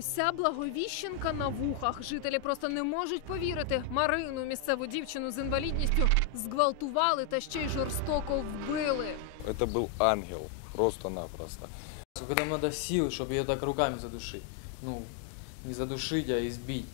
Уся благовіщенка на вухах. Жителі просто не можуть повірити. Марину, місцеву дівчину з інвалідністю, зґвалтували та ще й жорстоко вбили. Это был ангел, просто-напросто. Сколько там надо сил, чтобы ее так руками задушить. Ну, не задушить, а избить.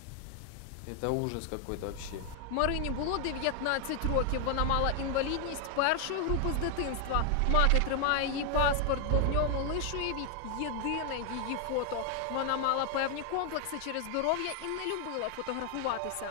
Это ужас какой-то вообще. Марині було 19 років. Вона мала інвалідність першої групи з дитинства. Мати тримає їй паспорт, бо в ньому лише уявіть єдине її фото. Вона мала певні комплекси через здоров'я і не любила фотографуватися.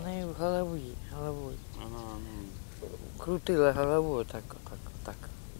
В неї голові, головою. Крутила головою так, так, так.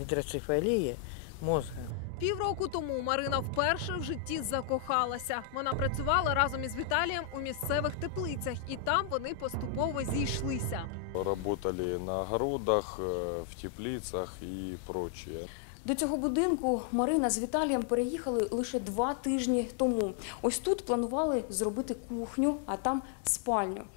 Гідроцефалія мозга. Півроку тому Марина вперше в житті закохалася. Вона працювала разом із Віталієм у місцевих теплицях, і там вони поступово зійшлися. Работали на огородах, э, в теплицях і прочее. До цього будинку Марина з Віталієм переїхали лише два тижні тому. Ось тут планували зробити кухню, а там спальню.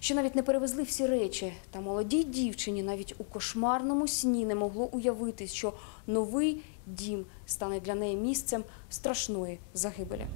Ще навіть не перевезли всі речі. Та молодій дівчині навіть у кошмарному сні не могло уявити, що новий дім стане для неї місцем страшної загибелі.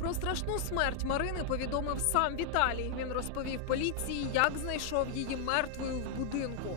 Про страшну смерть Марини повідомив сам Віталій. Він розповів поліції, як знайшов її мертвою в будинку.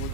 Вот,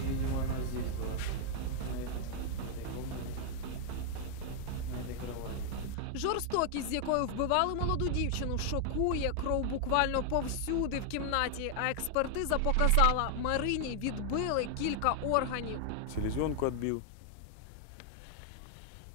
Жорстокість, з якою вбивали молоду дівчину, шокує. Кров буквально повсюди в кімнаті. А експертиза показала, Марині відбили кілька органів. Селезенку отбил.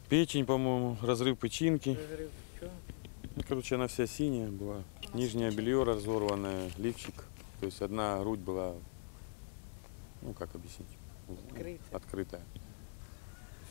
Печень, по-моему, разрыв печенки. Ну, короче, она вся синяя была. Нижнее белье разорванное, лифчик. То есть одна грудь была, ну как объяснить, Открытая. открытая.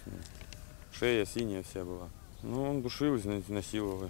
Ну, Шея синяя вся была. Ну, он душил, насиловал.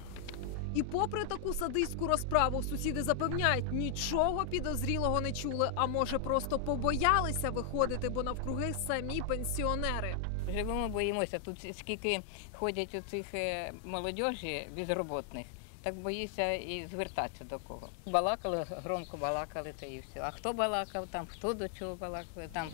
І попри таку садистську розправу, сусіди запевняють, нічого підозрілого не чули, а може просто побоялися виходити, бо навкруги самі пенсіонери. Живемо, боїмося. Тут скільки ходять у цих е, молодіжі безроботних, так боїся і звертатися до кого. Балакали, громко балакали, та і все. А хто балакав там, хто до чого балакали там.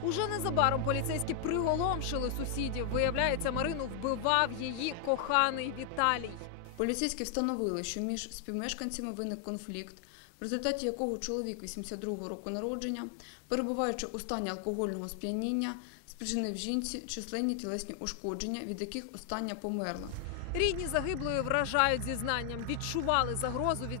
Уже незабаром поліцейські приголомшили сусідів. Виявляється, Марину вбивав її коханий Віталій. Поліцейські встановили, що між співмешканцями виник конфлікт, в результаті якого чоловік 82-го року народження, перебуваючи у стані алкогольного сп'яніння, спричинив жінці численні тілесні ушкодження, від яких остання померла. Рідні загиблої вражають зізнанням, відчували загрозу від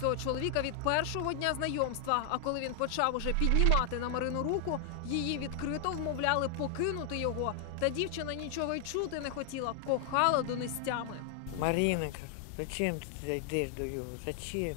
цього чоловіка від першого дня знайомства. А коли він почав уже піднімати на Марину руку, її відкрито вмовляли покинути його. Та дівчина нічого й чути не хотіла, кохала до нестями. Марина, кажу, зачем ти йдеш до його? Зачем?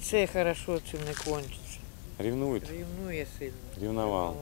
Все хорошо цим не кончиться. Ревнует, Рівнує сильно. ревновал.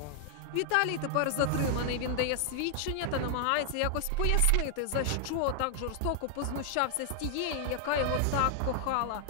Віталій тепер затриманий. Він дає свідчення та намагається якось пояснити, за що так жорстоко познущався з тієї, яка його так кохала.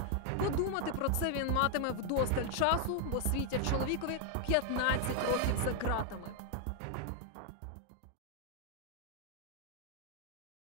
Подумати про це він матиме вдосталь часу, бо світять чоловікові 15 років за ґратами.